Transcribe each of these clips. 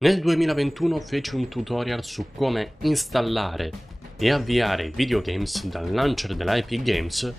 Nel 2021 feci un tutorial su come installare e avviare videogames dal launcher della Epic Games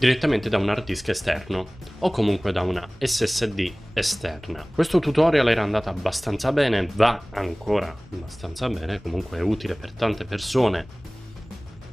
direttamente da un hard disk esterno o comunque da una SSD esterna. Questo tutorial era andato abbastanza bene, va ancora abbastanza bene, comunque è utile per tante persone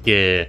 che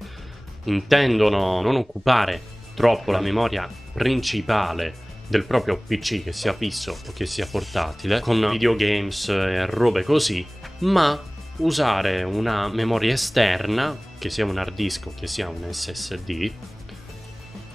intendono non occupare troppo la memoria principale del proprio PC, che sia fisso o che sia portatile, con videogames e robe così, ma usare una memoria esterna, che sia un hard disk o che sia un SSD,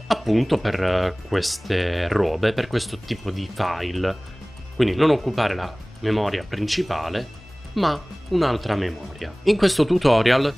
appunto per queste robe, per questo tipo di file. Quindi non occupare la memoria principale, ma un'altra memoria. In questo tutorial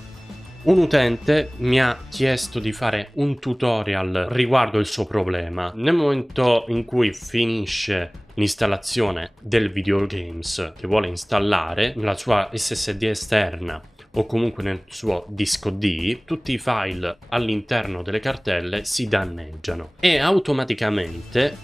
un utente mi ha chiesto di fare un tutorial riguardo il suo problema. Nel momento in cui finisce l'installazione del videogames che vuole installare nella sua SSD esterna o comunque nel suo disco D, tutti i file all'interno delle cartelle si danneggiano e automaticamente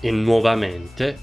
e nuovamente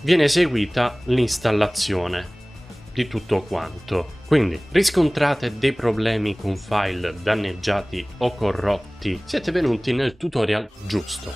viene eseguita l'installazione di tutto quanto. Quindi, riscontrate dei problemi con file danneggiati o corrotti, siete venuti nel tutorial giusto.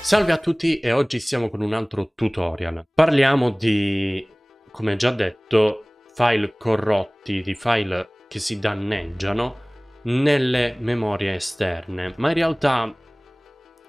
Salve a tutti e oggi siamo con un altro tutorial. Parliamo di, come già detto, file corrotti, di file che si danneggiano nelle memorie esterne, ma in realtà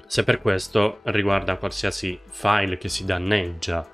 se per questo riguarda qualsiasi file che si danneggia,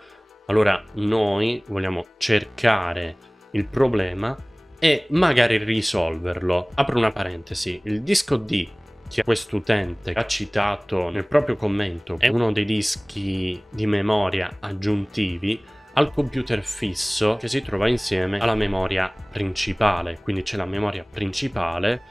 allora noi vogliamo cercare il problema e magari risolverlo. Apro una parentesi, il disco D che quest'utente ha citato nel proprio commento è uno dei dischi di memoria aggiuntivi al computer fisso che si trova insieme alla memoria principale. Quindi c'è la memoria principale,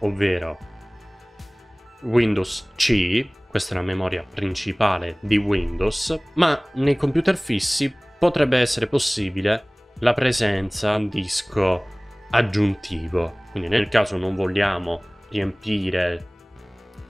ovvero Windows C, questa è la memoria principale di Windows, ma nei computer fissi potrebbe essere possibile la presenza di un disco aggiuntivo. Quindi nel caso non vogliamo riempire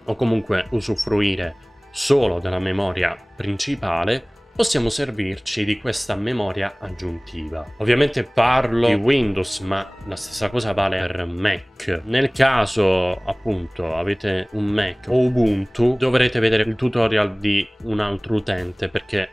o comunque usufruire solo della memoria principale, possiamo servirci di questa memoria aggiuntiva. Ovviamente parlo di Windows, ma la stessa cosa vale per Mac. Nel caso, appunto, avete un Mac o Ubuntu, dovrete vedere il tutorial di un altro utente perché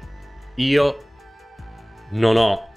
io non ho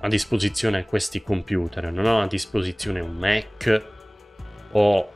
a disposizione questi computer, non ho a disposizione un Mac o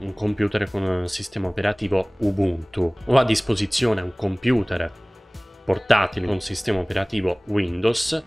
un computer con un sistema operativo Ubuntu. Ho a disposizione un computer portatili con sistema operativo Windows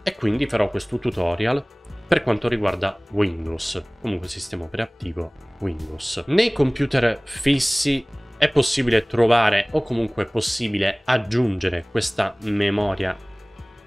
e quindi farò questo tutorial per quanto riguarda Windows, comunque sistema operativo Windows. Nei computer fissi è possibile trovare o comunque è possibile aggiungere questa memoria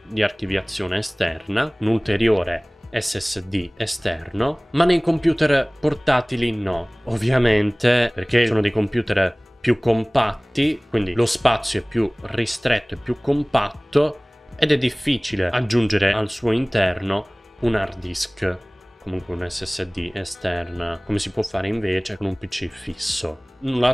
di archiviazione esterna, un ulteriore SSD esterno, ma nei computer portatili no. Ovviamente perché sono dei computer più compatti, quindi lo spazio è più ristretto e più compatto ed è difficile aggiungere al suo interno un hard disk, comunque un SSD esterna, come si può fare invece con un PC fisso. Nulla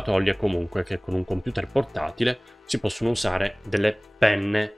toglie comunque che con un computer portatile si possono usare delle penne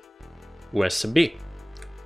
USB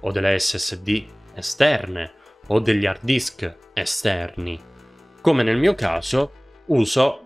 o delle SSD esterne o degli hard disk esterni. Come nel mio caso uso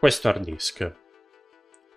questo hard disk.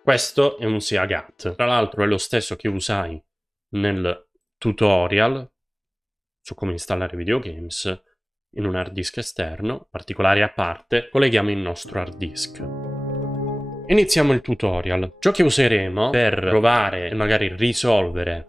Questo è un SeaGAT. Tra l'altro è lo stesso che usai nel tutorial su come installare videogames in un hard disk esterno, particolari a parte, colleghiamo il nostro hard disk. Iniziamo il tutorial. Ciò che useremo per provare e magari risolvere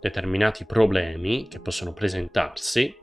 determinati problemi che possono presentarsi,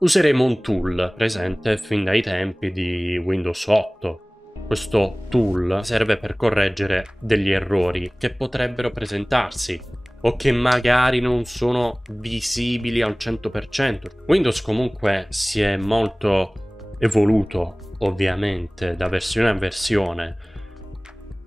useremo un tool presente fin dai tempi di Windows 8, questo tool serve per correggere degli errori che potrebbero presentarsi o che magari non sono visibili al 100%. Windows comunque si è molto evoluto ovviamente da versione a versione.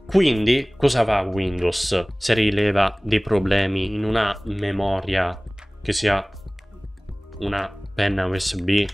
Quindi cosa fa Windows se rileva dei problemi in una memoria che sia una penna USB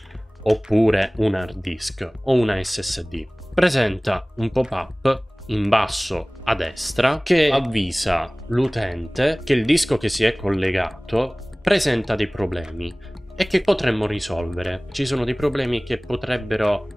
oppure un hard disk o una SSD. Presenta un pop-up in basso a destra che avvisa l'utente che il disco che si è collegato presenta dei problemi e che potremmo risolvere. Ci sono dei problemi che potrebbero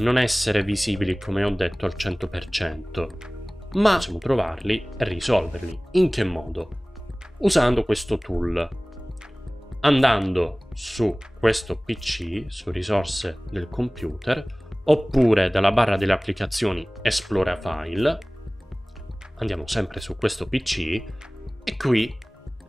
non essere visibili, come ho detto, al 100%, ma possiamo trovarli e risolverli. In che modo? Usando questo tool. Andando su questo PC, su risorse del computer, oppure dalla barra delle applicazioni Esplora File, andiamo sempre su questo PC e qui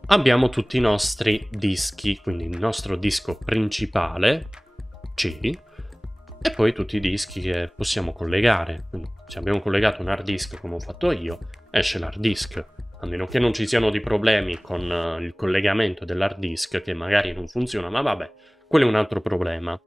abbiamo tutti i nostri dischi, quindi il nostro disco principale C e poi tutti i dischi che possiamo collegare. Quindi se abbiamo collegato un hard disk come ho fatto io, esce l'hard disk. A meno che non ci siano dei problemi con uh, il collegamento dell'hard disk che magari non funziona, ma vabbè, quello è un altro problema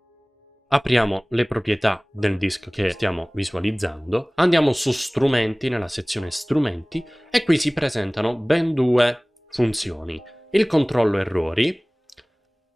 apriamo le proprietà del disco che stiamo visualizzando, andiamo su strumenti nella sezione strumenti e qui si presentano ben due funzioni, il controllo errori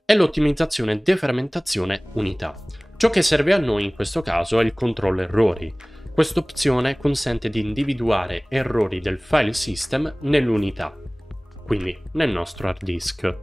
e l'ottimizzazione defermentazione unità. Ciò che serve a noi in questo caso è il controllo errori. Questa opzione consente di individuare errori del file system nell'unità, quindi nel nostro hard disk.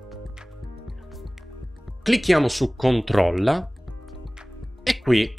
Clicchiamo su controlla qui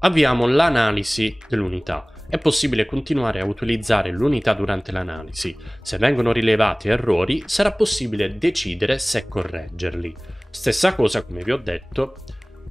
avviamo l'analisi dell'unità. È possibile continuare a utilizzare l'unità durante l'analisi. Se vengono rilevati errori, sarà possibile decidere se correggerli. Stessa cosa, come vi ho detto,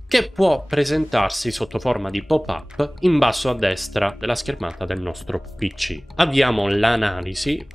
che può presentarsi sotto forma di pop-up in basso a destra della schermata del nostro PC. Avviamo l'analisi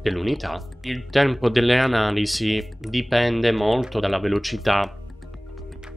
dell'unità. Il tempo delle analisi dipende molto dalla velocità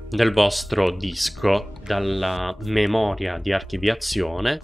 del vostro disco dalla memoria di archiviazione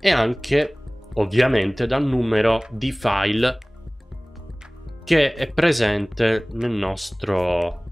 e anche ovviamente dal numero di file che è presente nel nostro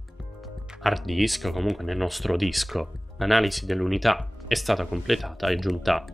hard disk o comunque nel nostro disco. L'analisi dell'unità è stata completata, è giunta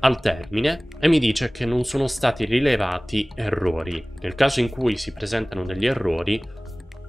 al termine e mi dice che non sono stati rilevati errori. Nel caso in cui si presentano degli errori,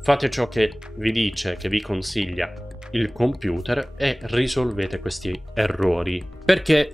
fate ciò che vi dice, che vi consiglia il computer e risolvete questi errori. Perché,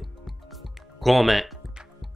come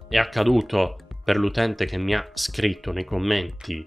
è accaduto per l'utente che mi ha scritto nei commenti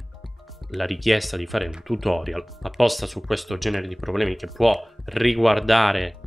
la richiesta di fare un tutorial apposta su questo genere di problemi che può riguardare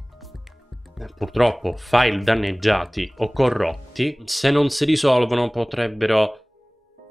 purtroppo file danneggiati o corrotti, se non si risolvono potrebbero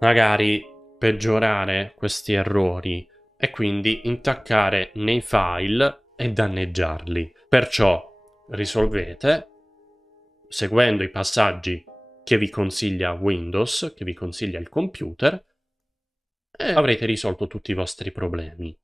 magari peggiorare questi errori e quindi intaccare nei file e danneggiarli. Perciò risolvete seguendo i passaggi che vi consiglia Windows, che vi consiglia il computer, e avrete risolto tutti i vostri problemi.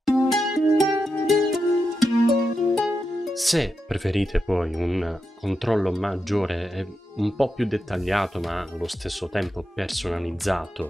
Se preferite poi un controllo maggiore e un po' più dettagliato ma allo stesso tempo personalizzato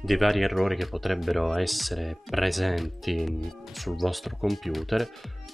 dei vari errori che potrebbero essere presenti sul vostro computer,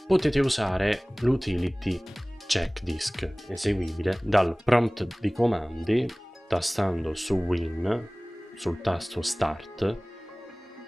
potete usare l'utility checkdisk eseguibile dal prompt di comandi tastando su Win sul tasto Start,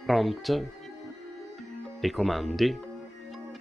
prompt dei comandi,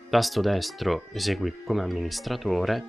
tasto destro esegui come amministratore,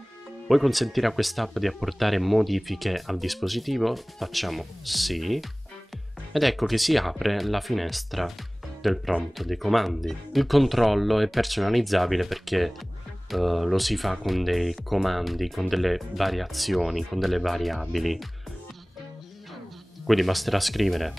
vuoi consentire a quest'app di apportare modifiche al dispositivo? Facciamo sì ed ecco che si apre la finestra del prompt dei comandi. Il controllo è personalizzabile perché uh, lo si fa con dei comandi, con delle variazioni, con delle variabili. Quindi basterà scrivere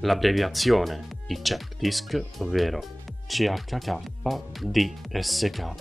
l'abbreviazione di checkdisk, ovvero chk dsk,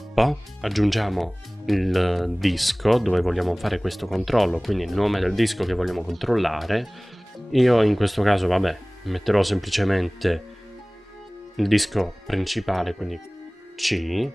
aggiungiamo il disco dove vogliamo fare questo controllo, quindi il nome del disco che vogliamo controllare. Io in questo caso, vabbè, metterò semplicemente il disco principale, quindi C,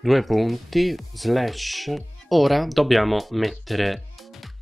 due punti, slash. Ora dobbiamo mettere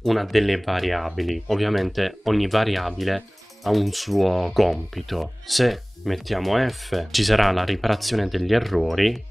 una delle variabili. Ovviamente ogni variabile ha un suo compito. Se mettiamo F ci sarà la riparazione degli errori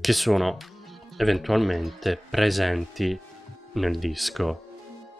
che sono eventualmente presenti nel disco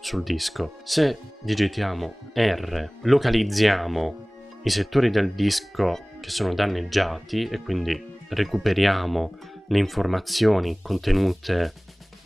sul disco. Se digitiamo R, localizziamo i settori del disco che sono danneggiati e quindi recuperiamo le informazioni contenute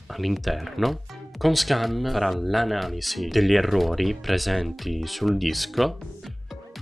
all'interno. Con scan farà l'analisi degli errori presenti sul disco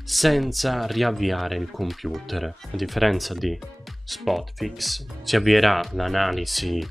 senza riavviare il computer. A differenza di Spotfix si avvierà l'analisi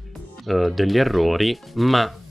eh, degli errori ma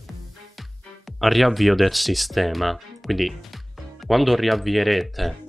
al riavvio del sistema. Quindi quando riavvierete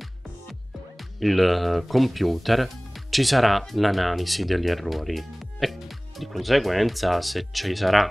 il eh, computer ci sarà l'analisi degli errori e di conseguenza se ci sarà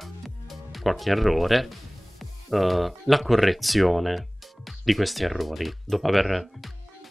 qualche errore uh, la correzione di questi errori dopo aver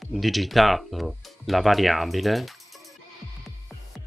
digitato la variabile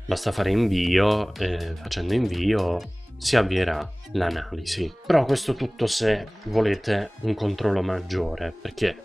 basta fare invio e facendo invio si avvierà l'analisi. Però questo tutto se volete un controllo maggiore perché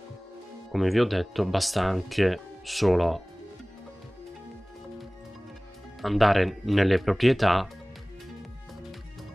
come vi ho detto basta anche solo andare nelle proprietà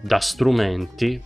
da strumenti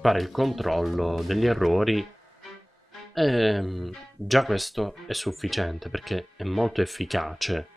fare il controllo degli errori e ehm, già questo è sufficiente perché è molto efficace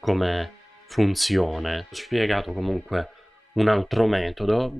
come funzione ho spiegato comunque un altro metodo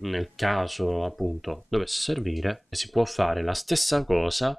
nel caso appunto dovesse servire e si può fare la stessa cosa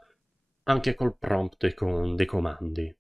anche col prompt dei, com dei comandi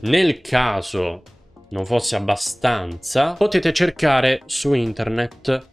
nel caso non fosse abbastanza, potete cercare su internet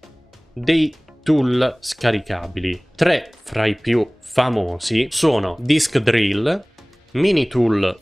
dei tool scaricabili. Tre fra i più famosi sono Disk Drill, Mini Tool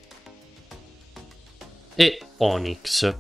e Onyx.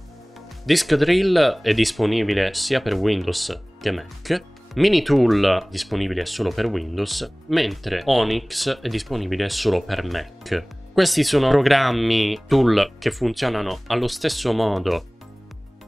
Disk Drill è disponibile sia per Windows che Mac, Mini Tool disponibile solo per Windows, mentre Onyx è disponibile solo per Mac. Questi sono programmi, tool che funzionano allo stesso modo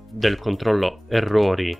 del controllo errori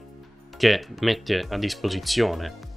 che mette a disposizione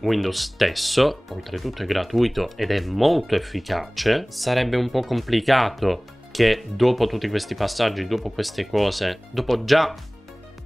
Windows stesso, oltretutto è gratuito ed è molto efficace. Sarebbe un po' complicato che dopo tutti questi passaggi, dopo queste cose, dopo già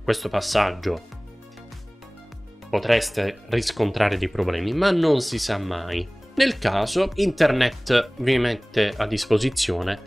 questo passaggio, potreste riscontrare dei problemi, ma non si sa mai. Nel caso, internet vi mette a disposizione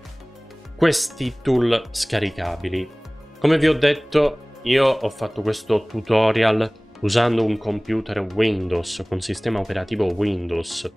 questi tool scaricabili. Come vi ho detto, io ho fatto questo tutorial usando un computer Windows con sistema operativo Windows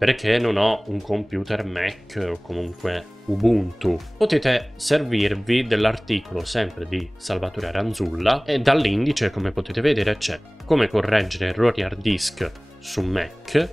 perché non ho un computer Mac o comunque Ubuntu. Potete servirvi dell'articolo sempre di Salvatore Aranzulla e dall'indice, come potete vedere, c'è come correggere errori hard disk su Mac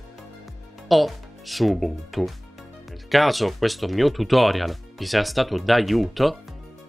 o su Ubuntu. Nel caso questo mio tutorial vi sia stato d'aiuto,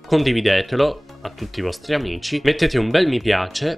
condividetelo a tutti i vostri amici, mettete un bel mi piace,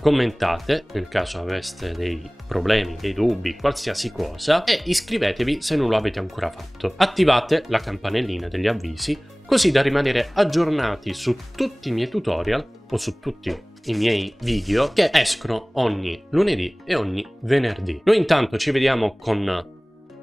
commentate nel caso aveste dei problemi, dei dubbi, qualsiasi cosa e iscrivetevi se non lo avete ancora fatto. Attivate la campanellina degli avvisi così da rimanere aggiornati su tutti i miei tutorial o su tutti i miei video che escono ogni lunedì e ogni venerdì. Noi intanto ci vediamo con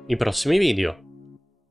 i prossimi video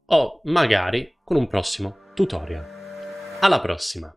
o magari con un prossimo tutorial. Alla prossima!